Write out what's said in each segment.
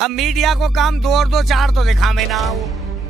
अब मीडिया को काम दो और दो चार तो दिखा में ना वो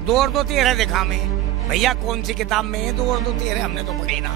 दो और दो तेरह दिखा में भैया कौन सी किताब में है दो और दो तेरह? हमने तो पढ़ी ना।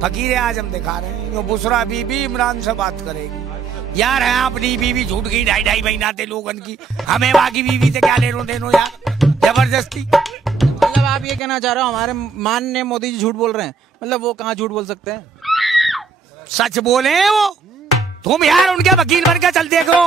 फकीर आज़म दिखा रहे हैं। जो बुसरा बीबी इमरान से बात करेगी। यार है अपनी बीवी झूठ गई ढाई ढाई महीना थे लोगन की। हमें बाकी बीवी से क्या लेनो देनो यार? ज़बरदस्ती। मतलब आप ये कहना चाह रहे हो हमारे माननीय मोदी जी झूठ बोल रहे हैं। मतलब वो कहाँ झूठ बोल सकते हैं? सच बोले हैं वो? तुम यार उनके वकील बन के चल देखो।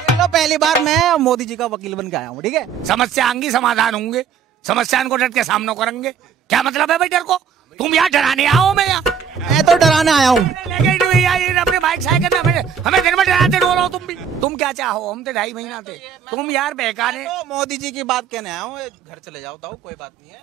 चलो पहली बार मैं मोदी जी का वकील बन के आया हूँ ठीक है? समस्या आएँगी समाधान होंगे। समस्या को डट के सामना करेंगे। क्या मतलब है भाई डर को? तुम यहाँ डराने आओ मैं यहाँ। मैं तो डराने आया हूँ। ही नहीं अपने बाइक साइकिल में हमें हमें दिन में डराते रहो तुम भी। तुम क्या चाहो? हम तो ढाई महीना थे। तुम यार बेकार तो मोदी जी की बात कहने आया हूँ घर चले जाओ ताऊ कोई बात नहीं है।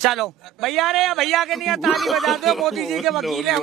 चलो भैया रे भैया के लिए ताली बजा दो मोदी जी के वकील है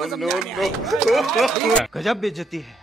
गजब बेइज्जती है।